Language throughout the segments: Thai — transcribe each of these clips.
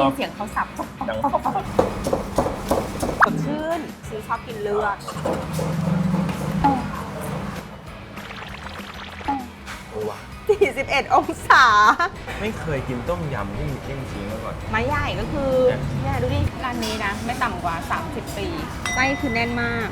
ยินเสียงเขาสับดังสดชื่นซื้อชอบกินเลือดโอ้ว่ะ41 องศา ไม่เคยกินต้มยำที่มีเส้นชีสมาก่อน ไม้ใหญ่ก็คือเนี่ยดูดิร้านนี้นะ ไม่ต่ำกว่า 30 ปีไส้คือแน่นมาก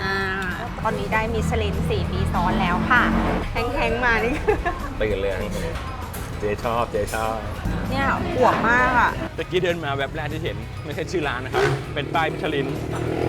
อ่าตอนนี้ได้มิชลิน4ปีซ้อนแล้วค่ะแห้งๆมานี่ตื่นเลยอะ เจ๊ชอบเจ๊ชอบเนี่ยอวบมากอะตะกี้เดินมาแวบแรกที่เห็น ไม่ใช่ชื่อร้านนะครับ เป็นป้ายมิชลิน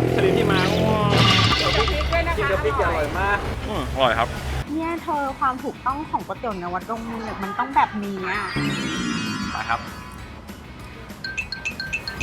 มิชลินที่มาว้าวกินกับพริกอร่อยมากอืมอร่อยครับ เนี่ยเธอความถูกต้องของก๋วยเตี๋ยวเนวัดดงมูลเนี่ยมันต้องแบบนี้อะไปครับ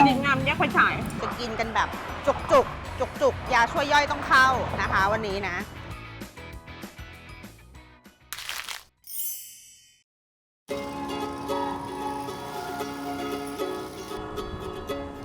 ดีงามแยกไฟฉายจะกินกันแบบจุกจุกจุกจุกๆยาช่วยย่อยต้องเข้านะคะ วันนี้นะ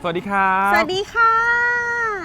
สวัสดีครับสวัสดีค่ะ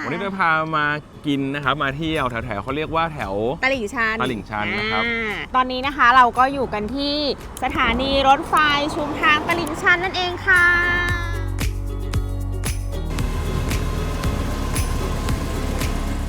วันนี้เราพามากินนะครับ มาเที่ยวแถวๆเขาเรียกว่าแถวตลิ่งชันตลิ่งชันนะครับอ่าตอนนี้นะคะเราก็อยู่กันที่สถานีรถไฟชุมทางตลิ่งชันนั่นเองค่ะ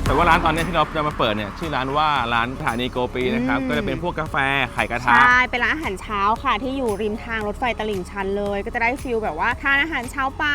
แต่ว่าร้านตอนนี้ที่เราจะมาเปิดเนี่ยชื่อร้านว่าร้านสถานีโกปีนะครับอืม ก็จะเป็นพวกกาแฟไข่กระทะ ใช่เป็นร้านอาหารเช้าค่ะ ที่อยู่ริมทางรถไฟตลิ่งชันเลย ก็จะได้ฟิลแบบว่าทานอาหารเช้าไป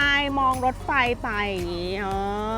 มองรถไฟไปอย่างนี้เอ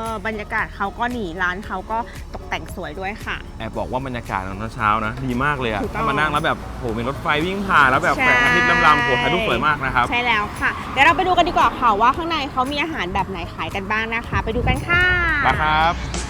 อบรรยากาศเขาก็หนีร้านเขาก็ตกแต่งสวยด้วยค่ะ แอบบอกว่าบรรยากาศตอนเช้านะดีมากเลยอะถูกต้องถ้ามานั่งแล้วแบบโหมีรถไฟวิ่งผ่านแล้วแบบใช่แสงอาทิตย์ลำๆโหถ่ายรูปสวยมากนะครับ ใช่แล้วค่ะ เดี๋ยวเราไปดูกันดีกว่าค่ะว่าข้างในเขามีอาหารแบบไหนขายกันบ้างนะคะ ไปดูกันค่ะไปครับ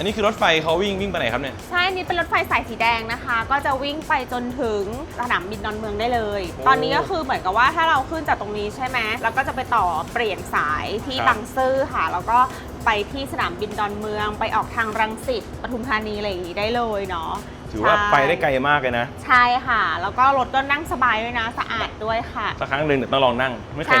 นนี้คือรถไฟเขาวิ่งวิ่งไปไหนครับเนี่ย ใช่อันนี้เป็นรถไฟสายสีแดงนะคะ ก็จะวิ่งไปจนถึงสนามบินดอนเมืองได้เลย โอ้ตอนนี้ก็คือเหมือนกับว่าถ้าเราขึ้นจากตรงนี้ใช่ไหมแล้วก็จะไปต่อเปลี่ยนสายที่ครับ บางซื่อค่ะ แล้วก็ไปที่สนามบินดอนเมือง ไปออกทางรังสิตปทุมธานีอะไรอย่างนี้ได้เลยเนาะ ถือว่าใช่ไปได้ไกลมากเลยนะ ใช่ค่ะ แล้วก็รถก็นั่งสบายด้วยนะ สะอาดด้วยค่ะสักครั้งหนึ่งเดี๋ยวต้องลองนั่ง ไม่เคย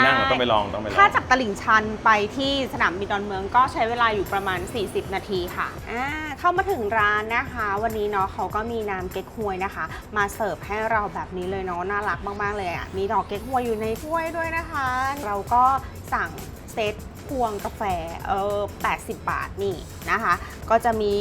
นั่งใช่ต้องไปลองต้องไปลองถ้าจากตลิ่งชันไปที่สนามบินดอนเมืองก็ใช้เวลาอยู่ประมาณ 40 นาทีค่ะอ่าเข้ามาถึงร้านนะคะ วันนี้เนาะเขาก็มีน้ำเก๊กฮวยนะคะ มาเสิร์ฟให้เราแบบนี้เลยเนาะน่ารักมาก ๆ เลยอะมีดอกเก๊กฮวยอยู่ในถ้วยด้วยนะคะ เราก็สั่งเซตพวงกาแฟเออ80 บาทนี่นะคะ ก็จะมี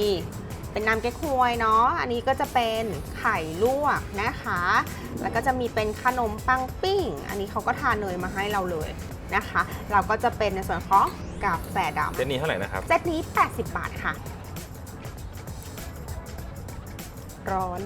เป็นน้ำเก๊กฮวยเนาะ อันนี้ก็จะเป็นไข่ลวกนะคะ แล้วก็จะมีเป็นขนมปังปิ้ง อันนี้เขาก็ทานเนยมาให้เราเลยนะคะ เราก็จะเป็นในส่วนของกาแฟดำเจนนี้เท่าไหร่นะครับ เซตนี้ 80 บาทค่ะ ร้อน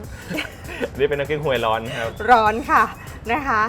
นี่เป็นน้ำเก๊กฮวยร้อนนะครับ ร้อนค่ะนะคะ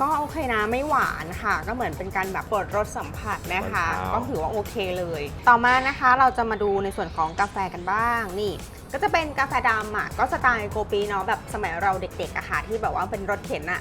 ก็โอเคนะไม่หวานค่ะ ก็เหมือนเป็นการแบบเปิดรสสัมผัสนะคะตอนเช้าก็ถือว่าโอเคเลย ต่อมานะคะเราจะมาดูในส่วนของกาแฟกันบ้างนี่ก็จะเป็นกาแฟดำอะก็สไตล์โกปีเนาะแบบสมัยเราเด็กๆอะค่ะที่แบบว่าเป็นรสเข็นอะ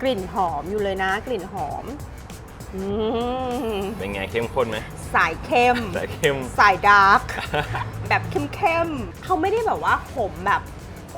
กลิ่นหอมอยู่เลยนะ กลิ่นหอมอืมเป็นไงเข้มข้นไหมสายเข้มแต่เข้มสายดาร์กแบบเข้มๆเขาไม่ได้แบบว่าขมแบบ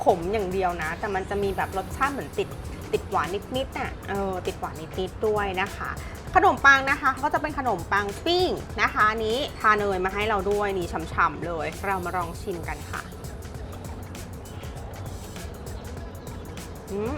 ขมอย่างเดียวนะ แต่มันจะมีแบบรสชาติเหมือนติด ติดหวานนิดๆน่ะเออติดหวานนิดๆด้วยนะคะ ขนมปังนะคะก็จะเป็นขนมปังปิ้งนะคะอันนี้ทาเนยมาให้เราด้วยนี่ฉ่ำๆเลย เรามาลองชิมกันค่ะอืม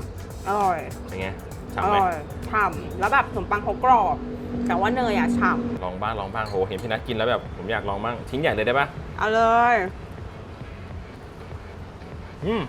อร่อยเป็นไงอฉ่ำไหมร่อยฉ่ำแล้วแบบขนมปังเขากรอบ แต่ว่าเนยอะฉ่ลองบ้างลองบ้างโหเห็นพี่นัทกินแล้วแบบผมอยากลองบ้างทิ้งใหญ่เลยได้ปะำเอาเลย อืม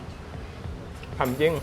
ทำจริง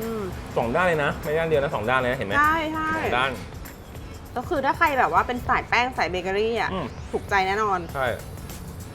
อืมสองด้านเลยนะ ไม่ด้านเดียวนะสองด้านเลยนะเห็นไหมใช่ใช่สองด้าน ก็คือถ้าใครแบบว่าเป็นสายแป้งสายเบเกอรี่อะ อืม ถูกใจแน่นอน ใช่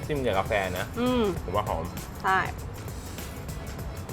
จิ้มกับกาแฟนะ อืมผมว่าหอมใช่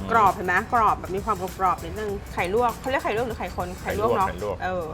ม กรอบเห็นไหมกรอบแบบมีความกรอบๆนิดนึงไข่ลวกเขาเรียกไข่ลวกหรือไข่คนไข่ลวกเนาะไข่ลวก เออ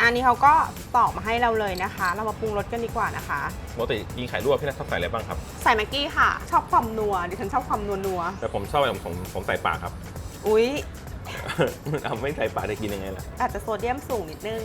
อันนี้เขาก็ปอกมาให้เราเลยนะคะ เรามาปรุงรสกันดีกว่านะคะ ปกติกินไข่ลวกพี่นัทชอบใส่อะไรบ้างครับ ใส่แม็กกี้ค่ะ ชอบความนัวดิฉันชอบความนัวนัวแต่ผมชอบผมผมผมใส่ปากครับ ๆอุ๊ย เอาไม่ใส่ปากจะกินยังไงล่ะ อาจจะโซเดียมสูงนิดนึง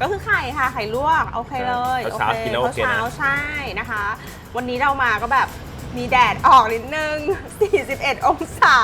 ก็คือไข่ค่ะ ไข่ลวกโอเคเลยเช้าๆกินแล้วโอเคนะ เช้าๆใช่นะคะ วันนี้เรามาก็แบบมีแดดออกนิดนึง 41 องศา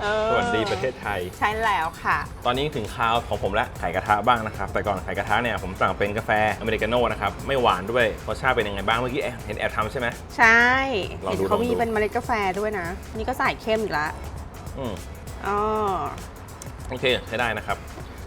เออสวัสดีประเทศไทย ใช่แล้วค่ะ ตอนนี้ถึงคราวของผมแล้วไข่กระทะบ้างนะครับ แต่ก่อนไข่กระทะเนี่ยผมสั่งเป็นกาแฟอเมริกาโน่นะครับ ไม่หวานด้วยรสชาติเป็นยังไงบ้างเมื่อกี้แอบเห็นแอบทำใช่ไหม ใช่ลองเห็นดูเขาลองดู มีเป็นเมล็ดกาแฟด้วยนะ นี่ก็ใส่เข้มอีกแล้วอืม อ๋อ โอเคใช้ได้นะครับ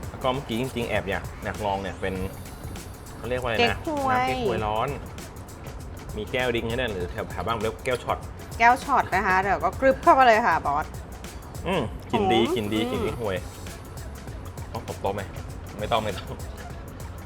แล้วก็เมื่อกี้จริงๆ แอบอยากอยากลองเนี่ยเป็นเขาเรียกว่าอะไรเก๊กนะฮวย น้ำเก๊กฮวยร้อน มีแก้วดิ้งให้ด้วยหรือแถวแถวบ้านผมเรียกแก้วช็อตแก้วช็อตนะคะ เดี๋ยวก็กรึบเข้าไปเลยค่ะบอส อืมกินดีหอมกินดีอืมกินเก๊กฮวยต้องตบโต๊ะไหมไม่ต้องไม่ต้อง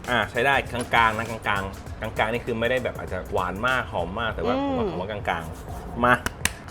อ่าใช้ได้กลางๆนะกลางๆกลางๆนี่คือไม่ได้แบบอาจจะหวานมากหอมมากแต่ว่าผมว่าผมว่ากลางๆ มา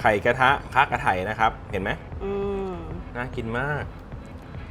ไข่กระทะพักกระไถนะครับ เห็นไหมอืมน่ากินมาก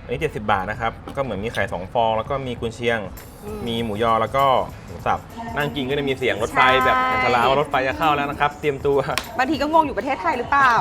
อันนี้ 70 บาทนะครับ ก็เหมือนมีไข่2ฟอง แล้วก็มีกุนเชียงอืมมีหมูยอแล้วก็หมูสับ นั่งกินก็จะมีเสียงรถไฟใช่แบบอันตรายว่ารถไฟจะเข้าแล้วนะครับ เตรียมตัว บางทีก็งงอยู่ประเทศไทยหรือเปล่า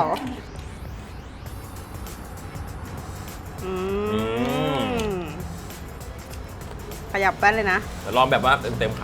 ยับแป้นเลยนะเดี๋ยวลองแบบว่าเต็มๆค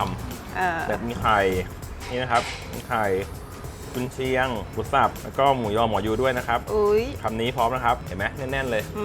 เออำแบบมีไข่นี่นะครับมีไข่กุนเชียงหมูสับแล้วก็หมูยอหมอยูด้วยนะครับอุ้ยคำนี้พร้อมนะครับ เห็นไหมแน่นๆเลยอื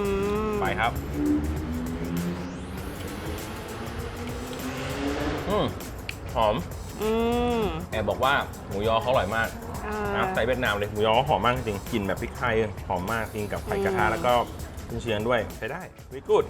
มไปครับอืมหอมอืมแอบบอกว่าหมูยอเขาอร่อยมาก เออน้ำสไตล์เวียดนามเลยหมูยอเขาหอมมากจริงกลิ่นแบบพริกไทยหอมมากกินกับไข่กระทะอืม แล้วก็กุนเชียงด้วยใช้ได้วิกูด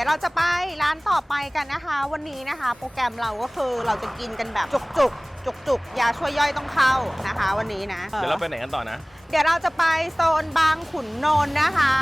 ดี๋ยวเราจะไปร้านต่อไปกันนะคะ วันนี้นะคะ โปรแกรมเราก็คือเราจะกินกันแบบจุกจุกจุกจุกๆยาช่วยย่อยต้องเข้านะคะ วันนี้นะ เดี๋ยวเราไปไหนกันต่อนะ เดี๋ยวเราจะไปโซนบางขุนนนท์นะคะ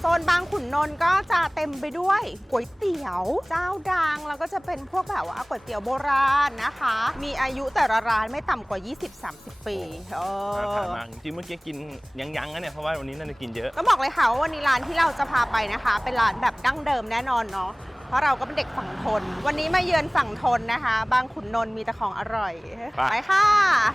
โซนบางขุนนนท์ก็จะเต็มไปด้วยก๋วยเตี๋ยวเจ้าดังแล้วก็จะเป็นพวกแบบว่าก๋วยเตี๋ยวโบราณนะคะ มีอายุแต่ละร้านไม่ต่ำกว่า 20-30 ปีเอน่าทานอมากจริงๆเมื่อกี้กินยังๆนะเนี่ยเพราะว่าวันนี้น่าจะกินเยอะก็บอกเลยค่ะว่าวันนี้ร้านที่เราจะพาไปนะคะ เป็นร้านแบบดั้งเดิมแน่นอนเนาะเพราะเราก็เป็นเด็กฝั่งทน วันนี้มาเยือนฝั่งทนนะคะ บางขุนนนท์มีแต่ของอร่อยไปไปค่ะ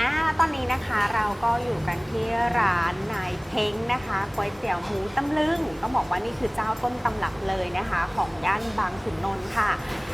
อ่าตอนนี้นะคะเราก็อยู่กันที่ร้านนายเพ้งนะคะก๋วยเตี๋ยวหมูตำลึงต้องบอกว่านี่คือเจ้าต้นตำรับเลยนะคะ ของย่านบางขุนนนท์ค่ะ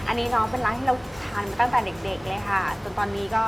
อันนี้เน้องเป็นร้านที่เราทานมาตั้งแต่เด็ก ๆ เลยค่ะ จนตอนนี้ก็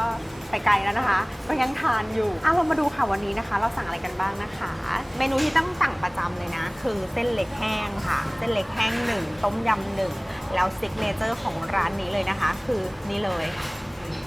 ไปไกลแล้วนะคะ ก็ยังทานอยู่อะเรามาดูค่ะวันนี้นะคะ เราสั่งอะไรกันบ้างนะคะ เมนูที่ต้องสั่งประจำเลยนะ คือเส้นเล็กแห้งค่ะ เส้นเล็กแห้งหนึ่งต้มยำหนึ่งแล้วซิกเนเจอร์ของร้านนี้เลยนะคะ คือนี่เลย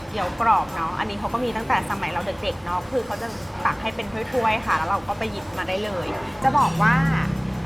เกี๊ยวกรอบเนาะ อันนี้เขาก็มีตั้งแต่สมัยเราเด็กๆเนาะ คือเขาจะตักให้เป็นถ้วยๆค่ะ แล้วเราก็ไปหยิบมาได้เลย จะบอกว่า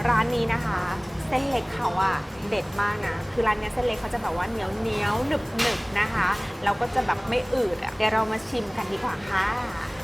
ร้านนี้นะคะ เส้นเล็กเขาอะเด็ดมากนะ คือร้านเนี้ยเส้นเล็กเขาจะแบบว่าเหนียวเหนียวๆหนึบหนึบๆนะคะ แล้วก็จะแบบไม่อืดอะเดี๋ยวเรามาชิมกันดีกว่าค่ะ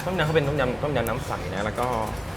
ต้มยำเขาเป็นต้มยำต้มยำน้ำใสนะ แล้วก็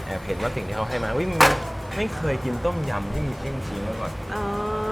แอบเห็นว่าสิ่งที่เขาให้มาวิมนไม่เคยกินต้มยำที่มีเส้นชีสมาก่อนอ๋อ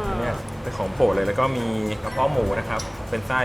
อันเนี่ยเป็นของโปรดเลยแล้วก็มีกระเพาะหมูนะครับ เป็นไส้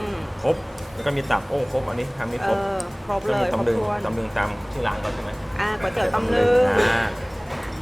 อืมครบ แล้วก็มีตับโอ้ครบอันนี้ทำนี่เอครบอครบก็เลมียครบตำลึงถ้วนตำลึงตามชื่อร้านเขาใช่ไหมอ่าก๋วยเตี๋ยวตำลึงอ่า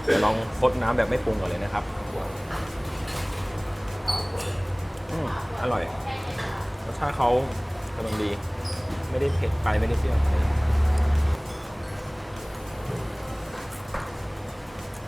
เดี๋ยวลองซดน้ำแบบไม่ปรุงก่อนเลยนะครับอืมอร่อยรสชาติเขากำลังดี ไม่ได้เผ็ดไปไม่ได้เปรี้ยวไป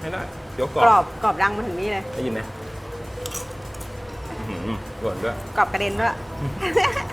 ไม่ได้เดี๋ยวกรกรออบบกรอบดังมาถึงนี่เลย ได้ยินไหมอื้อหือหวานด้วยกรอบกระเด็นด้วย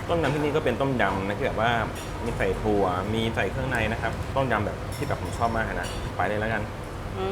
ต้มยำที่นี่ก็เป็นต้มยำนะที่แบบว่ามีใส่ถั่วมีใส่เครื่องในนะครับ ต้มยำแบบที่แบบผมชอบมากนะไปเลยแล้วกันอื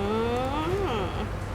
ม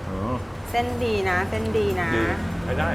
อืมเส้นดีนะ เส้นดีนะดีใช้ได้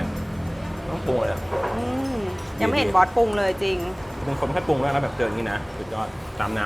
ต้องปรุงเลยอะอืมยังไม่เห็นบอสปรุงเลยจริงเป็นคนไม่ค่อยปรุงแล้วแล้วแบบเจออย่างนี้นะสุดยอดตามน้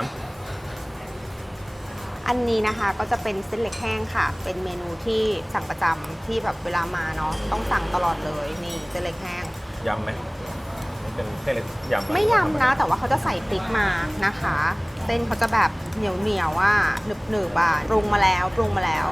อันนี้นะคะก็จะเป็นเส้นเล็กแห้งค่ะ เป็นเมนูที่สั่งประจำที่แบบเวลามาเนาะต้องสั่งตลอดเลยนี่เส้นเล็กแห้งำยำไหมมัน เป็นเส้นเล็กยำหไม่ยำนะ แต่ว่าเขาจะใส่พริกมานะคะ เส้นเขาจะแบบเหนียวเหนียวๆอะหนึบหนึบๆอะปรุงมาแล้วปรุงมาแล้ว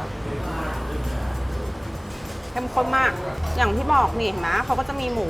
เข้มข้นมาก อย่างที่บอกนี่เห็นไหมเขาก็จะมีหมู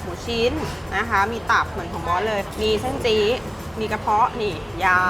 หมูชิ้นนะคะ มีตับเหมือนของบอสเลย มีเส้นจี๊ดมีกระเพาะนี่ ยา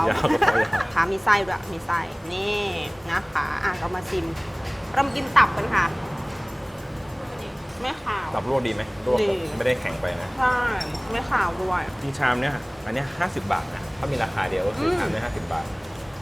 วยาวกับเขายาวค่ะมีไส้ด้วยมีไส้นี่นะคะ อะเรามาชิมเรามากินตับกันค่ะ ไม่ขาวตับรวดดีไหมรวดดี ไม่ได้แข็งไปนะใช่ไม่ขาวด้วย จริงชามเนี้ยอันเนี้ย50 บาทนะถ้ามีราคาเดียวก็คืออม ชามเนี้ย50 บาท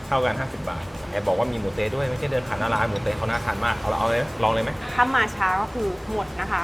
เท่ากัน 50 บาทแอบบอกว่ามีหมูเต๊ะด้วยไม่ใช่เดินผ่านหน้าร้านหมูเต๊ะเขาน่าทานมากเอาละเอาเลยไหมลองเลยไหมถ้ามาช้าก็คือหมดนะคะ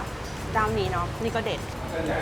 เจ้านี้เนาะนี่ก็เด็ด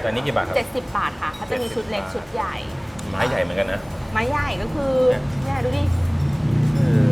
แต่นี่กี่บาทครับ 70 บาทค่ะเขาจะมีชุดเล็กชุดใหญ่ ไม้ใหญ่เหมือนกันนะไม้ใหญ่ก็คือเนี่ยเนี่ยดูดิเออ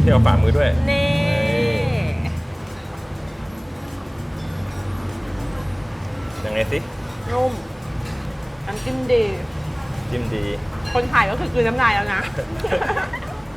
เที่ยวฝ่ามือด้วย นี่ ยังไงสินุ่มน้ำจิ้มดีจิ้มดี คนขายก็คือกลืนน้ำลายแล้วนะ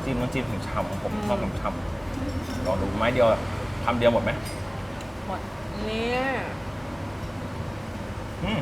จิ้มน้ำจิ้มถึงฉ่ำผมชอบผมฉ่ำลองดูไม้เดียวคำเดียวหมดไหมหมดนี่อืม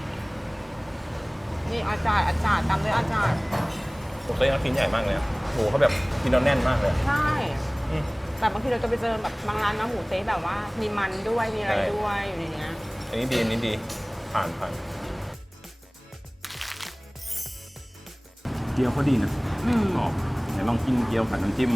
นี่อาจารย์อาจารย์ตามด้วยอาจารย์หมูเต๊ะเขาชิ้นใหญ่มากเลยอะโหเขาแบบชิ้นเราแน่นมากเลยอะใช่ อืม แต่บางทีเราจะไปเจอแบบบางร้านนะหมูเต๊ะแบบว่ามีมันด้วยมีอะไรใช่ ด้วยอยู่ในเนี้ยอันนี้ดีอันนี้ดี ผ่านผ่านเกี๊ยวเขาดีนะอืมกรอบไหนลองกินเกี๊ยวกับน้ำจิ้ม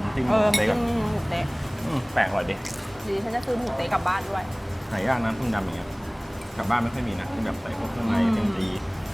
น้ำจิ้มเออเต๊ะก่อนจิ้มหมูเต๊ะอืมแปลกอร่อยดิดีฉันจะซื้อหมูเต๊ะกลับบ้านด้วย หายากนะต้มยำอย่างเงี้ยกลับบ้านไม่ค่อยมีนะที่แบบใส่พวกเครื่องในอืม เต็มตี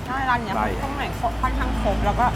ใช่ร้านเนี้ยใช่ข้างในค่อนข้างครบแล้วก็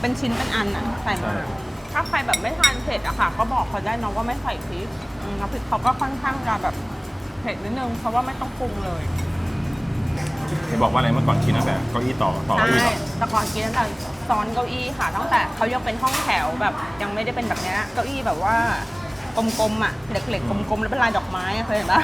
เป็นชิ้นเป็นอันอะใส่มาใช่ ถ้าใครแบบไม่ทานเผ็ดอะค่ะ ก็บอกเขาได้เน้องว่าไม่ใส่พริกอืมน้ำพริกเขาก็ค่อนข้างจะแบบเผ็ดนิดนึงเพราะว่าไม่ต้องปรุงเลย เห็นบอกว่าอะไรเมื่อก่อนกินตั้งแต่เก้าอี้ต่อต่อใช่เก้าอี้ต่อแต่ก่อนกินตั้งแต่ซ้อนเก้าอี้ค่ะตั้งแต่เขายังเป็นห้องแถวแบบยังไม่ได้เป็นแบบเนี้ยเก้าอี้แบบว่ากลมๆอะเหล็กๆกลมๆแล้วเป็นลายดอกไม้อะเคยเห็นปะ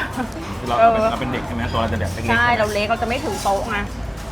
คือเราเอเราเป็นอเราเป็นเด็กใช่ไหมตัวเราจะแบบเล็กๆใช่ไหมเราเล็กเราจะไม่ถึงโต๊ะไง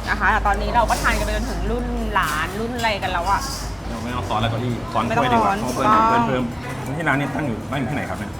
นะคะแต่ตอนนี้เราก็ทานกันไปจนถึงรุ่นหลานรุ่นอะไรกันแล้วอะ เราไม่เอาซ้อนแล้วเก้าอี้ซ้อนไม่ถ้ต้องวยดีกว่าซ้อน เพราะเพิ่มถูกต้องเพิ่มเพิ่มที่ร้านนี้ตั้งอยู่ตั้งอยู่ที่ไหนครับเนี่ย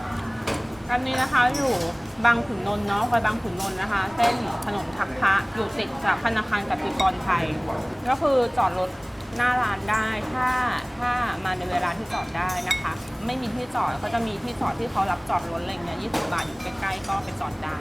อันนี้นะคะอยู่ บางขุนนนท์เนาะไปบางขุนนนท์นะคะ เส้นถนนทักพระอยู่ติดกับธนาคารกสิกรไทย ก็คือจอดรถหน้าร้านได้ถ้าถ้ามาในเวลาที่จอดได้นะคะ ไม่มีที่จอดก็จะมีที่จอดที่เขารับจอดรถอะไรเงี้ย20บาทอยู่ใกล้ๆก็ไปจอดได้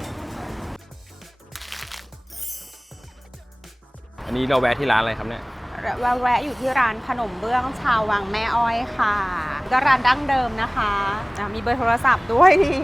อันนี้เราแวะที่ร้านอะไรครับเนี่ย แวะอยู่ที่ร้านขนมเบื้องชาววังแม่อ้อยค่ะก็ร้านดั้งเดิมนะคะอะมีเบอร์โทรศัพท์ด้วยนี่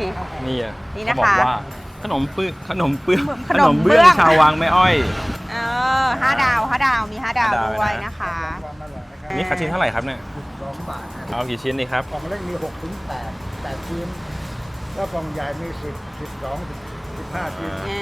นี่อะนี่นะคะ เขาบอกว่าขนมปื้งขนมเปื้องขนมเบื้องชาววังแม่อ้อย เออห้าดาวห้าดาวมีห้าดาวห้าดาว ด้วยนะนะคะอันนี่ขาชิ้นเท่าไหร่ครับเนี่ยสองบาทเอากี่ชิ้นดีครับ กล่องเล็กมีหกถึงแปดแปดชิ้นแล้วกล่องใหญ่มีสิบสิบสองสิบ สิบห้าชิ้นอ่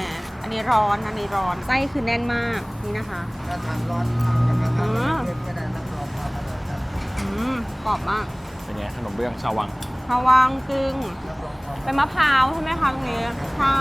าอันนี้ร้อนอันนี้ร้อนไส้คือแน่นมากนี่นะคะ ถ้าทานร้อนจะกระทะอืมเล็กไม่ได้รับรองความอร่อยครับอืมกรอบมากเป็นไงขนมเบื้องชาววังพะวังกึ่งรับรองความเป็นมะพร้าวใช่ไหมคะตรงนี้ใช่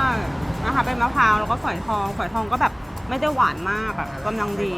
นะคะเป็นมะพร้าวแล้วก็ฝอยทองฝอยทองก็แบบไม่ได้หวานมากแบบกำลังดี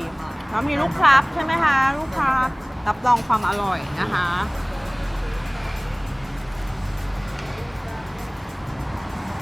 แล้วมีลูกครับใช่ไหมคะ ลูกครับรับรองความอร่อยนะคะ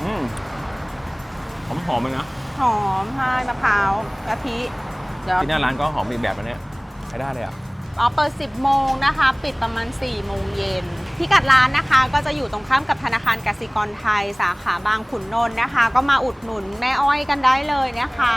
อืม หอมหอมๆเลยนะ หอมใช่มะพร้าวกะทิเดี๋ยวที่หน้าร้านก็หอมอีกแบบอันเนี้ยใช้ได้เลยอะอ๋อเปิด 10 โมงนะคะ ปิดประมาณ 4 โมงเย็นพิกัดร้านนะคะก็จะอยู่ตรงข้ามกับธนาคารกสิกรไทย สาขาบางขุนนนท์นะคะ ก็มาอุดหนุนแม่อ้อยกันได้เลยนะคะ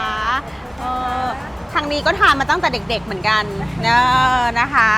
เออทางนี้ก็ทานมาตั้งแต่เด็กๆเหมือนกันเนอะนะคะ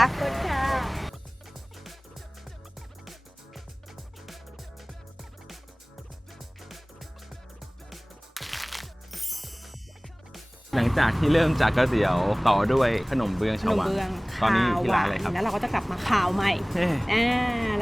จากที่เริ่มจากก๋วยเตี๋ยวต่อด้วยขนมเบื้องขชาวนมวังเบื้องตอนนี้อยู่ที่ร้านอะไรขวหวครับ แล้วเราก็จะกลับมาข่าวใหม่เฮ้อ่า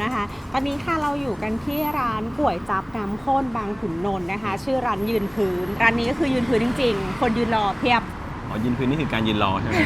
นะคะ ตอนนี้ค่ะเราอยู่กันที่ร้านก๋วยจับน้ำข้นบางขุนนนท์นะคะ ชื่อร้านยืนพื้น ร้านนี้ก็คือยืนพื้นจริง ๆ คนยืนรอเพียบ อ๋อยืนพื้นนี่คือการยืนรอใช่ไหม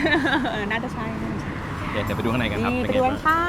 เออน่าจะใช่น่าจะใช่เดี๋ยวจะไปดูข้างในกันครับนี่เป็นไปไงดูกับ้านงค่ะ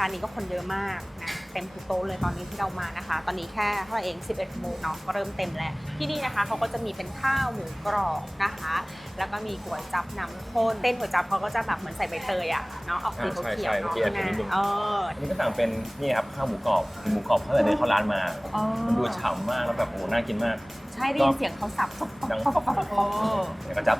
ร้านนี้ก็คนเยอะมากนะเต็มทุกโต๊ะเลยตอนนี้ที่เรามานะคะ ตอนนี้แค่เท่าไหร่เอง 11โมงเนาะก็เริ่มเต็มแล้ว ที่นี่นะคะเขาก็จะมีเป็นข้าวหมูกรอบนะคะ แล้วก็มีก๋วยจับน้ำข้นเต้นก๋วยจับเขาก็จะแบบเหมือนใส่ใบเตยอะเนาะออกสีอ่าใช่เขียวใช่ๆเมื่อเนาะกี้แอบเห็นนิดนึงเอออันนี้ก็สั่งเป็นนี่ครับข้าวหมูกรอบหมูกรอบเขาแต่เดินเข้าร้านมาอ๋อมันดูฉ่ำมากแล้วแบบโอ้โหน่ากินมากใช่ได้ยินเสียงเขาสับตบดังตบตบตบเดี๋ยวก็จับ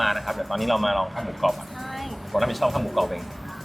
มานะครับเดี๋ยวตอนนี้เรามาลองข้าวหมูกรอบอะใช่ผมรับผิดชอบข้าวหมูกรอบเอง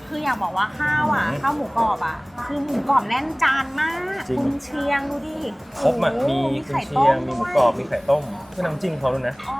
คืออยากบอกว่าข้าวอะอืมข้าวหมูกรอบอะ คือหมูกรอบแน่นจานมาก จริง คุณเชียงดูดิครบอะโอ้โหมีกุนไข่เชีต้ยงมีหมูกรอบด้วยมีไข่ต้มคือน้ำจิ้มเขาด้วยนะอ๋อ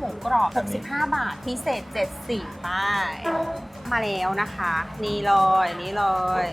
หมูกรอบแบบนี้65 บาท พิเศษ 74ป้ายมาแล้วนะคะ นี่เลยนี่เลย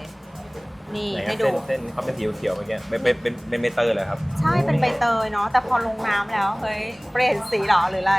นี่ไหนอะให้ดู เส้นเส้นเขาเป็นสีเขียวๆเมื่อกี้เป็นเป็นเป็นเป็นเบเตอร์เลยครับใช่ เป็นใบเตยเนาะ แต่พอลงน้ำแล้ว เฮ้ย เปลี่ยนสีเหรอหรืออะไร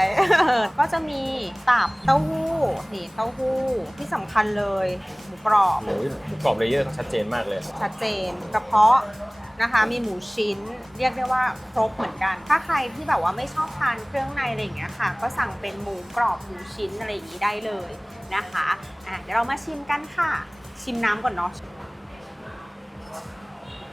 ก็จะมีตับเต้าหู้ นี่เต้าหู้ ที่สำคัญเลยหมูกรอบหมูหมูกรอบเลเยอร์เขาชัดเจนมากเลย ชัดเจนกระเพาะนะคะ มีหมูชิ้น เรียกได้ว่าครบเหมือนกัน ถ้าใครที่แบบว่าไม่ชอบทานเครื่องในอะไรอย่างเงี้ยค่ะ ก็สั่งเป็นหมูกรอบหมูชิ้นอะไรอย่างงี้ได้เลยนะคะอะเดี๋ยวเรามาชิมกันค่ะ ชิมน้ำก่อนเนาะ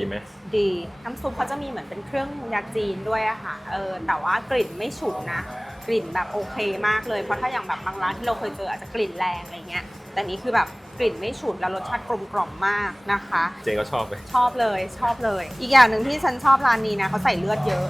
ดีไหมดีน้ำซุปเขาจะมีเหมือนเป็นเครื่องยาจีนด้วยอะค่ะเออแต่ว่ากลิ่นไม่ฉุนนะ กลิ่นแบบโอเคมากเลยเพราะถ้าอย่างแบบบางร้านที่เราเคยเจออาจจะกลิ่นแรงอะไรเงี้ยแต่นี้คือแบบกลิ่นไม่ฉุนแล้วรสชาติกลมกล่อมมากนะคะ เจก็ชอบไปชอบเลยชอบเลย อีกอย่างหนึ่งที่ฉันชอบร้านนี้นะเขาใส่เลือดเยอะ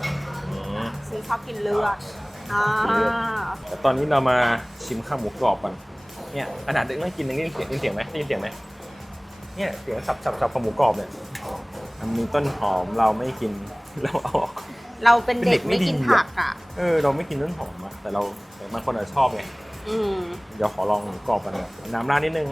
อืมฉันชอบกินเลือดอ่าแต่ตอนนี้เรามาชิมข้าวหมูกรอบกันเนี่ยขนาดเด็กไม่กินยังได้ยินเสียงได้ยินเสียงไหมได้ยินเสียงไหมเนี่ยเสียงสับสับสับของหมูกรอบเนี่ยมันมีต้นหอมเราไม่กิน เราเอาออก เราเป็นเด็กเป็นเด็กไม่ไม่กินดีผักอะ เออ เราไม่กินต้นหอมอะแต่เราแต่บางคนอาจจะชอบไงอืมเดี๋ยวขอลองหมูกรอบกันนะน้ำราดนิดนึง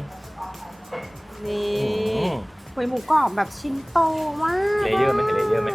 นี่อืมหอยหมูกรอบแบบชิ้นโตมากเลเยอร์ไหมเห็นเลเยอร์ไหม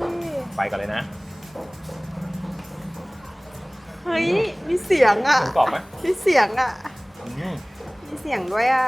นี่ไปกันเลยนะเฮ้ย มีเสียงอะ หมูกรอบไหมมีเสียงอะ อืมมีเสียงด้วยอะ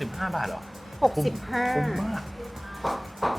สิบห้าบาทเหรอ หกสิบห้าคุ้มมาก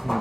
อืม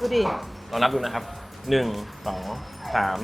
ดูดิลองนับดูนะครับหนึ่งสองสาม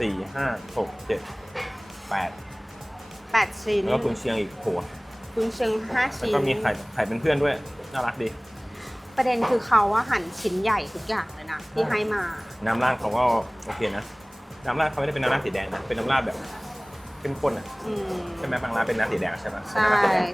สี่ห้าหกเจ็ดแปดแปดชิ้นแล้วก็คุณเชียงอีกหัวคุณเชียงห้าแล้วชิ้น ก็มีไข่ไข่เป็นเพื่อนด้วย น่ารักดี ประเด็นคือเขาว่าหั่นชิ้นใหญ่ทุกอย่างเลยนะที่ให้มา น้ำราดเขาก็โอเคนะ น้ำราดเขาไม่ได้เป็นน้ำราดสีแดงนะ เป็นน้ำราดแบบเข้มข้นอะ อืมใช่ไหมบางร้านเป็นน้ำสีแดงใช่ไหมใช่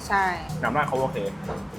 ใช่ น้ำราดเขาโอเค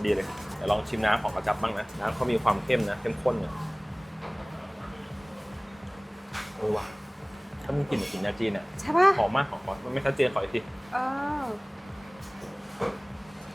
ดีเลยเดี๋ยวลองชิมน้ำของกระจับบ้างนะ น้ำเขามีความเข้มนะ เข้มข้นเนี่ยเออว่ะถ้ามึงกลิ่นเหมือนกลิ่นยาจีนอะใช่ป่ะหอมมากหอมมันไม่ชัดเจนขออีกทีเออ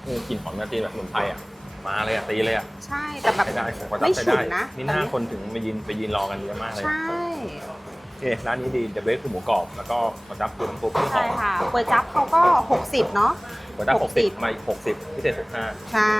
เออกลิ่นหอมยาจีนแบบสมุนไพรอะ มาเลยอะตีเลยอะ ใช่แต่แบบใช้ได้ของกระจับไม่ใช้ฉุได้นนะ นี่หน้าคนถึงไปยืนไปยืนรอกันเยอะมากเลย ใช่โอ เคร้านนี้ดีเดอะเบสคือหมูกรอบ แล้วก็กระจับคือน้ำซุปที่สใช่องค่ะก๋วยจั๊บเขาก็ 60 เนาะกระจับหหกกสิสิบบมาหกสิบพิเศษหกห้าใช่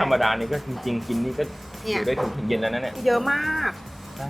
ธรรมดานี่ก็จริง ๆ กินนี่ก็เนี่อยยู่ได้ถึงถึงเย็นแล้วนะเนี่ย เยอะมากใช่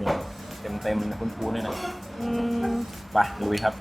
นี่เต็มเต็มๆนะคุณครูเนี่ยนะ อืม ไปลุยครับ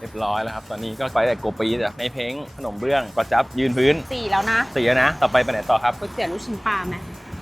เรียบร้อยแล้วครับ ตอนนี้ก็ไปแต่โกปีแต่ในเพลงขนมเบื้องกระจับยืนพื้นสี่แล้วนะสี่แล้วนะ ต่อไปไปไหนต่อครับก๋วยเตี๋ยวลูกชิ้นปลาไหม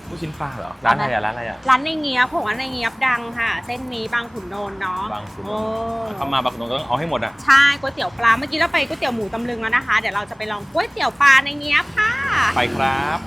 ลูกชิ้นปลาเหรอ ร้านอะไรอะร้านอะไรอะร้านในเงียบผมว่าในเงียบดังค่ะ เส้นนี้บางขุนนนท์เนาะบางขุนนนท์โอ้เข้ามาบางคนต้องเอาให้หมดอะใช่ก๋วยเตี๋ยวปลาเมื่อกี้เราไปก๋วยเตี๋ยวหมูตำลึงแล้วนะคะ เดี๋ยวเราจะไปลองก๋วยเตี๋ยวปลาในเงียบค่ะ ไปครับ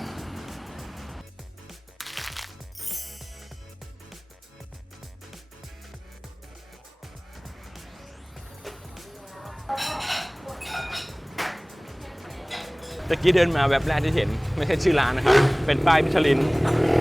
ตะกี้เดินมาแบบแรกที่เห็นไม่ใช่ชื่อร้านนะครับ เป็นป้ายมิชลิน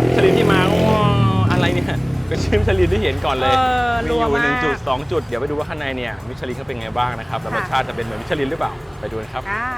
มิชลินที่มาว้าวอะไรเนี่ย ก็ชื่อมิชลินที่เห็นก่อนเลย เออมีรัอวยู่มากหนึ่งจุดสองจุด เดี๋ยวไปดูว่าข้างในเนี่ยมิชลินเขาเป็นไงบ้างนะครับแล้วรสค่ะชาติจะเป็นเหมือนมิชลินหรือเปล่า ไปดูนะครับค่ะ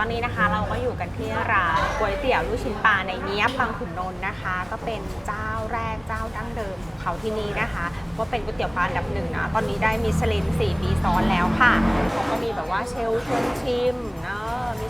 ตอนนี้นะคะเราก็อยู่กันที่ร้านก๋วยเตี๋ยวลูกชิ้นปลาในเนี้ยบบางขุนนนท์นะคะ ก็เป็นเจ้าแรกเจ้าดั้งเดิมของเขาที่นี่นะคะว่าเป็นก๋วยเตี๋ยวปลาอันดับหนึ่งนะตอนนี้ได้มิชลิน4ปีซ้อนแล้วค่ะเขาก็มีแบบว่าเชลชวนชิมเนาะมี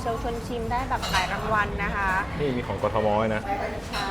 เชลชวนชิมได้แบบหลายรางวัลนะคะนี่มีของกทมด้วยนะใช่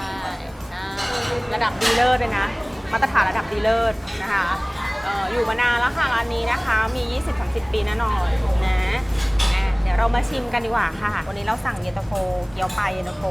อ่าระดับดีเลิศเลยนะ มาตรฐานระดับดีเลิศนะคะเอ่ออยู่มานานแล้วค่ะร้านนี้นะคะ มี 20-30 ปีแน่นอนนะอะเดี๋ยวเรามาชิมกันดีกว่าค่ะ วันนี้เราสั่งเย็นตาโฟเกี๊ยวปลาเย็นตาโฟ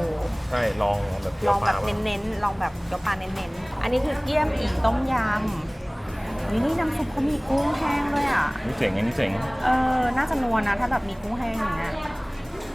ใช่ลองแบบเกี๊ลยวองปแบลาบมาเน้นๆ ลองแบบเกี๊ยวปลาเน้นๆ อันนี้คือเกี๊ยมอีต้มยำนี่นี่น้ำซุปเขามีกุ้งแห้งด้วยอะ นี่เจ๋งไงนี่เจ๋งเออ น่าจะนัวนะ ถ้าแบบมีกุ้งแห้งอย่างเงี้ย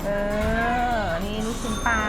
เออ นี่ลูกชิ้นปลา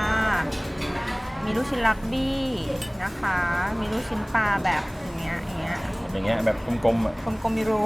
มีลูกชิ้นลักบี้นะคะ มีลูกชิ้นปลาแบบอย่างเงี้ยอย่างเงี้ยอย่างเงี้ยแบบกลมๆอะกลมๆไม่รู้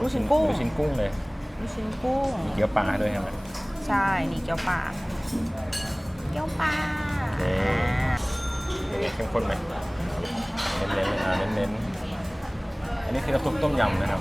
ลูกชิ้นกุ้ง ลูกชิ้นกุ้งเลย ลูกชิ้นกุ้ง มีเกี๊ยวปลาด้วยใช่ไหมใช่ นี่เกี๊ยวปลา เกี๊ยวปลาโอเคเป็นไงเข้มข้นไหมเน้นๆอ่าเน้นๆอันนี้คือน้ำซุปต้มยำนะครับ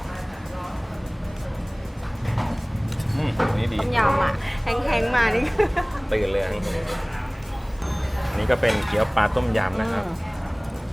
อืมอันนี้ดี ต้มยำอะแห้งๆมานี่ ตื่นเลยอันนี้อันนี้ก็เป็นเกี๊ยวปลาต้มยำนะครับ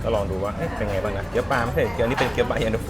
ก็ลองดูว่าเอ๊ะเป็นไงบ้างนะ เกี๊ยวปลาไม่ใช่เกี๊ยวนี่เป็นเกี๊ยวปลาเย็นตาโฟ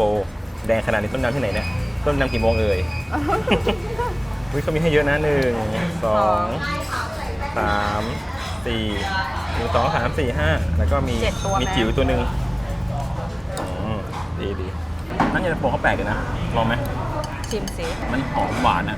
แดงขนาดนี้ต้มยำที่ไหนเนี่ย ต้มยำกี่โมงเอ่ย อุ้ยเขามีให้เยอะนะหนึ่งสองสามสี่หนึ่งสองสามสี่ห้าแล้วก็มีเจ็ดตัวมีแม่จิ๋วตัวหนึ่งอืมดีดีนั่นเย็นตาโฟเขาแปลกเลยนะ ลองไหม ชิมสิมันหอมหวานอะ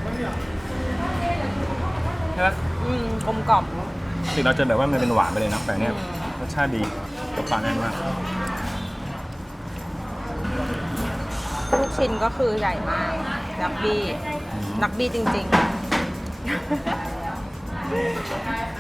ใช่ปะอืมกลมกล่อมถึงเราจะแบบว่ามันเป็นหวานไปเลยนะแต่เนี้ยรสชาติดีกับปลาแน่นมากลูกชิ้นก็คือใหญ่มากนักบี้นักบี้จริงๆ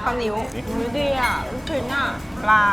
ข้าวนิ้วอุ๊ยดีอะลูกชิ้นอะปลา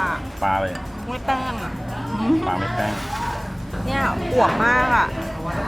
ปลาเลยไม่แป้งอะปลาไม่แป้ง เนี่ยอวบมากอะ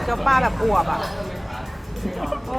เจ้าปลาแบบอวบอะโอ้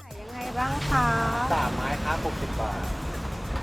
ขายยังไงบ้างคะสามไม้ครับ60 บาท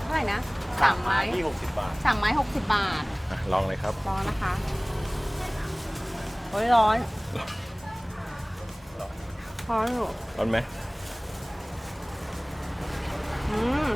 เท่าไหร่นะสามไม้ที่ 60 บาทสามไม้หกสิบบาท อะลองเลยครับร้อนนะคะ โอ้ยร้อน ร้อนอยู่ร้อนไหมอืม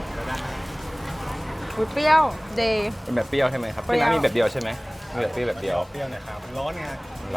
อุ๊ยเปรี้ยว เดย์ เป็นแบบเปรี้ยวใช่ไหมครับเปรี้ที่ยว ร้านมีแบบเดียวใช่ไหมมีแบบเปรี้ยวแบบเดียวเปรี้ยวหนะครับร้อนไง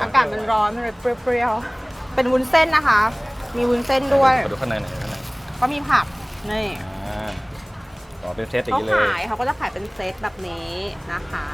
อากาศมันร้อนมันเลยเปรี้ยวๆ เป็นวุ้นเส้นนะคะ มีวุ้นเส้นด้วย ขอดูข้างในหน่อยข้างในก็มีผัก นี่อ่าต่อเป็นเซตอย่างเขานี้เลยขายเขาก็จะขายเป็นเซตแบบนี้นะคะ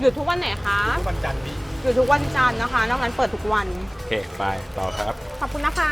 อยู่ทุกวันไหนคะ ทุกวันจันทร์ดี อยู่ทุกวันจันทร์นะคะนอกนั้นเปิดทุกวัน โอเคไปต่อครับขอบคุณนะคะ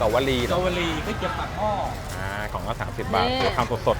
ต่อวลีโจวลีก๋วยเตี๋ยวปากหม้ออ่าของละสามสิบบาทนี่เพื่อความสดสด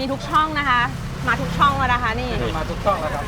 มีทุกช่องนะคะ มาทุกช่องแล้วนะคะนี่มาทุกช่องแล้วครับ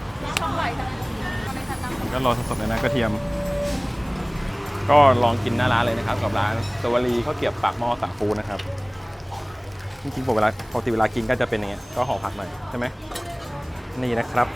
ๆก็รอสดๆเลยนะกระเทียม ก็ลองกินหน้าร้านเลยนะครับ กับร้านสวลีข้าวเกรียบปากหม้อสาคูนะครับ จริงๆปกติเวลาปกติเวลากินก็จะเป็นอย่างเงี้ยก็ห่อผักหน่อยใช่ไหมนี่นะครับ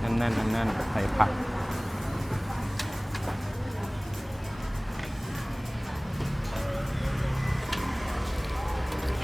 แน่นๆแน่นๆใส่ผัก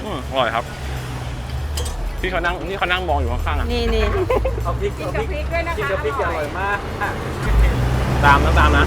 อืมอร่อยครับที่เขานั่งที่เขานั่งมองอยู่ข้างๆอะนี่นี่เอาพริกเอาพริกพริกด้วยนะคะกินกับพริกอร่อยมากตามนะตามนะ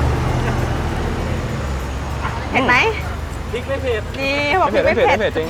เห็นไหมพ ริกไม่เผ็ดนี่บอกไม่เผ็ดไม่ไม่เผ็ดเผ็ไม่ดเผ็ดจริง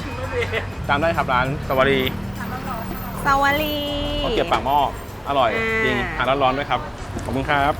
ตามได้ครับร้านสวัสดีสวลีข้าวเกรี๊ยวปากหม้ออร่อยอ่าจริงทานร้อนๆด้วยครับ ขอบคุณครับ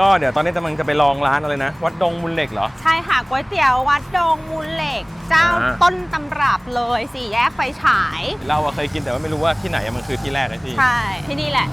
ก็เดี๋ยวตอนนี้กำลังจะไปลองร้านอะไรนะ วัดดงมูลเหล็กเหรอ ใช่ค่ะก๋วยเตี๋ยววัดดงมูลเหล็ก เจ้าอ่าต้นตำรับเลยสี่แยกไฟฉาย เราอะเคยกินแต่ว่าไม่รู้ว่าที่ไหนอะมันคือที่แรกไอ้ที่ใช่ที่นี่แหละ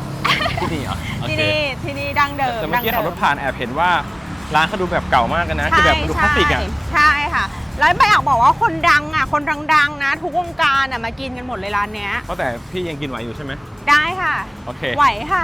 ที่นี่เหรอโอที่เคนี่ที่นี่ดังเดิมแต่เมื่อกี้ดัขังบเดิรถผ่านแอบเห็นว่าร้านเขาดูแบบเก่ามากกันนะคือแบบมันดูคลาสสิกอะใช่ค่ะ แล้วไม่อยากบอกว่าคนดังอะคนดังๆนะ ทุกวงการอะมากินกันหมดเลยร้านเนี้ยเพราะแต่พี่ยังกินไหวอยู่ใช่ไหมได้ค่ะ โอเค ไหวค่ะ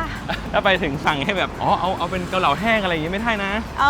ถ้าไปถึงสั่งให้แบบ อ๋อ เอา เอาเป็นเกาเหลาแห้งอะไรอย่างงี้ไม่ได้นะ เอ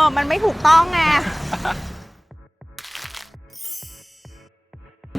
อ มันไม่ถูกต้องไง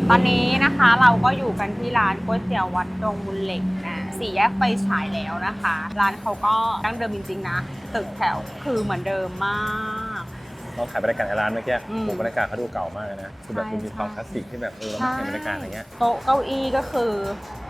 ตอนนี้นะคะเราก็อยู่กันที่ร้านก๋วยเตี๋ยววัดดงมูลเหล็กนะ สี่แยกไฟฉายแล้วนะคะ ร้านเขาก็ดั้งเดิมจริงๆนะ ตึกแถวคือเหมือนเดิมมาก เราถ่ายบรรยากาศในร้านเมื่อกี้อืมโอ้บรรยากาศเขาดูเก่ามากเลยนะ คือแบบใช่ดูมีความใช่คลาสสิกที่แบบเออเราไม่เห็นบรรยากาศอะไรเงี้ยโต๊ะเก้าอี้ก็คือ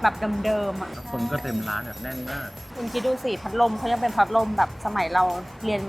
แบบเดิมๆอะแล้วคนก็เต็มร้านแบบแน่นมาก คุณคิดดูสิพัดลมเขายังเป็นพัดลมแบบสมัยเราเรียน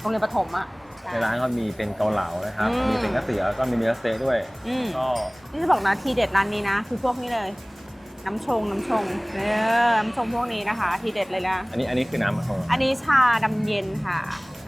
โรงเรียนประถมอะ ในร้านก็มีเป็นเกาเหลานะครับ อืม มีเป็นก๋วยเตี๋ยวแล้วก็มีเนื้อสเต๊กด้วย อืมก็ นี่จะบอกนะทีเด็ดร้านนี้นะ คือพวกนี้เลย น้ำชงน้ำชงเออน้ำชงพวกนี้นะคะ ทีเด็ดเลยนะ อันนี้อันนี้คือน้ำมะพร้าวอันนี้ชาดำเย็นค่ะ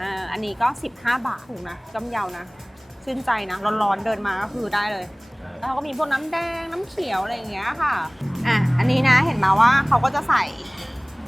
อ่าอันนี้ก็ 15 บาทถูกนะจ้ำเยาวนะ ชื่นใจนะ ร้อนๆเดินมาก็คือได้เลย แล้วเขาก็มีพวกน้ำแดงน้ำเขียวอะไรอย่างเงี้ยค่ะอะ อันนี้นะเห็นมาว่าเขาก็จะใส่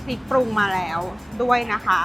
พริกปรุงมาแล้วด้วยนะคะ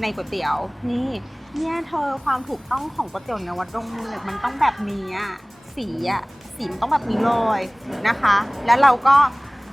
ในก๋วยเตี๋ยวนี่เนี่ยเธอความถูกต้องของก๋วยเตี๋ยวในวัดดงมูลเหล็กมันต้องแบบนี้อะสีอะสีมันต้องแบบนี้เลยนะคะ แล้วเราก็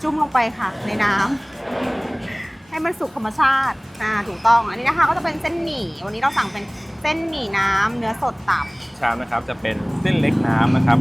จุ่มลงไปค่ะ ในน้ำให้มันสุกธรรมชาติอ่าถูกต้อง อันนี้นะคะก็จะเป็นเส้นหมี่วันนี้เราสั่งเป็นเส้นหมี่น้ำเนื้อสดตับชามนะครับจะเป็นเส้นเล็กน้ำนะครับ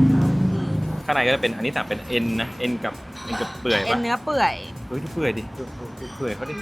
ข้างในก็จะเป็นอันนี้สั่งเป็นเอ็นนะเอ็นกับเอ็นกับเปื่อยเอ็นปะเนื้อเปื่อยเฮ้ยดูเปื่อยดิดูดูดูเปื่อยเขาดิ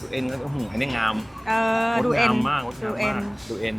ดูเอ็นเขาโอ้โหอันนี้งามเออดูเอ็นงดงามมากงดดูงามเอ็นมากดูเอ็น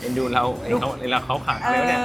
เอ็นดูเราเอ็นเขาเอ็นเราเขาขาดเออะไรวะเนี่ย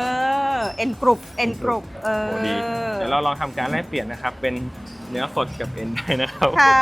อเอ็นกรุบเอ็นกรุบเออโอ้ดีเดี๋ยวเราลองทำการแลกเปลี่ยนนะครับ เป็นเนื้อสดกับเอ็นได้นะครับค่ะ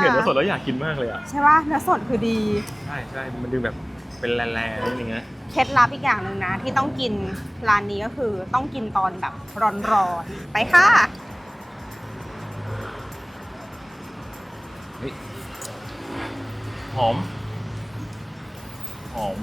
เห็นเนื้อสดแล้วอยากกินมากเลยอะใช่ป่ะเนื้อสดคือดี ใช่ใช่มันดูแบบเป็นแร่ๆนิดนึงนะเคล็ดลับอีกอย่างหนึ่งนะ ที่ต้องกินร้านนี้ก็คือต้องกินตอนแบบร้อนๆไปค่ะ เฮ้ยหอมหอม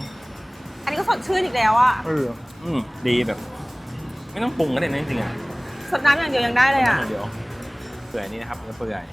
อันนี้ก็สดชื่นอีกแล้วอะเอออืมดีแบบ ไม่ต้องปรุงก็ได้นะจริงๆอะสดน้ำอย่างเดียวยังได้เลยอะเดี๋ยวเปื่อยนี่นะครับเนื้อเปื่อย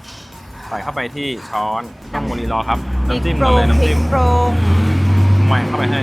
ใส่เข้าไปที่ช้อนต้องโมลีรอครับน้ำจิ้มพริกก่อนเลยโปรุงน้ำพริจิ้กมโปรุงใหม่เข้าไปให้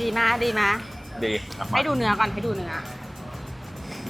ดีมากดีมากดีอะให้ดูเนื้อก่อนให้ดูเนื้อ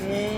นี่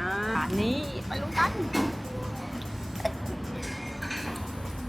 อ่านี่ไปลุ้นกัน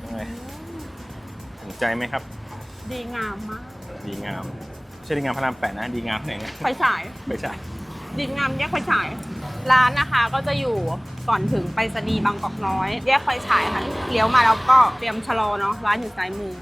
ยังไงสน ใจไหมครับ ดีงามมากดีงามไม่ใช่ดีงามพระรามแปดนะดีงามที่ไหนเนี่ยไฟฉาย ไม่ใช่ดีงามแยกไฟฉาย ร้านนะคะก็จะอยู่ก่อนถึงไปรษณีย์บางกอกน้อย แยกไฟฉายค่ะเลี้ยวมาแล้วก็เตรียมชะลอเนาะร้านอยู่ซ้ายมือ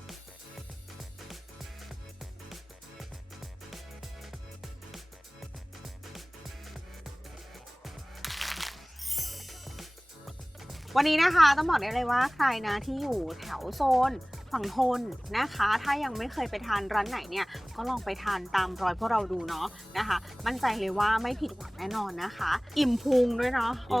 วันนี้นะคะต้องบอกได้เลยว่าใครนะที่อยู่แถวโซนฝั่งทนนะคะ ถ้ายังไม่เคยไปทานร้านไหนเนี่ยก็ลองไปทานตามรอยพวกเราดูเนาะนะคะ มั่นใจเลยว่าไม่ผิดหวังแน่นอนนะคะ อิ่มพุงด้วยเนาะโอ้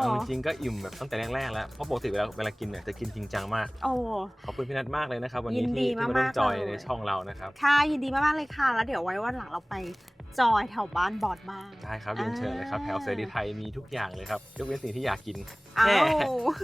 เอาจริงๆก็อิ่มแบบตั้งแต่แรกๆแล้วเพราะปกติเวลาเวลากินเนี่ยจะกินจริงจังมากโอ้ขอบคุณพี่นัทมากเลยนะครับ วันนี้ยินดีที่ที่มาร่วมมากๆจอยเลยในช่องเรานะครับค่ะยินดีมากๆเลยค่ะ แล้วเดี๋ยวไว้วันหลังเราไป จอยแถวบ้านบอดบ้างได้ครับเรียนเชิญเลยครับอ่าแถวเสรีไทยมีทุกอย่างเลยครับยกเว้นสิ่งที่อยากกินเอ้าแน่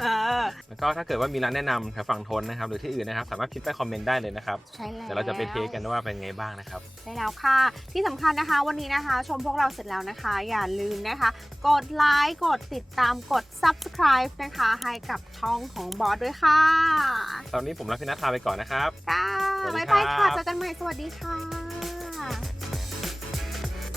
เออแล้วก็ถ้าเกิดว่ามีร้านแนะนำแถวฝั่งทนนะครับหรือที่อื่นนะครับ สามารถพิมพ์ใต้คอมเมนต์ได้เลยนะครับใช่แล้วเดี๋ยวเราจะไปเทสกันว่าเป็นไงบ้างนะครับได้แล้วค่ะ ที่สำคัญนะคะวันนี้นะคะ ชมพวกเราเสร็จแล้วนะคะ อย่าลืมนะคะ กดไลค์กดติดตามกด subscribe นะคะ ให้กับช่องของบอสด้วยค่ะตอนนี้ผมและพี่นัทลาไปก่อนนะครับค่ะสวัสดีบ๊ายบายครัค่ะบเจอกันใหม่สวัสดีค่ะ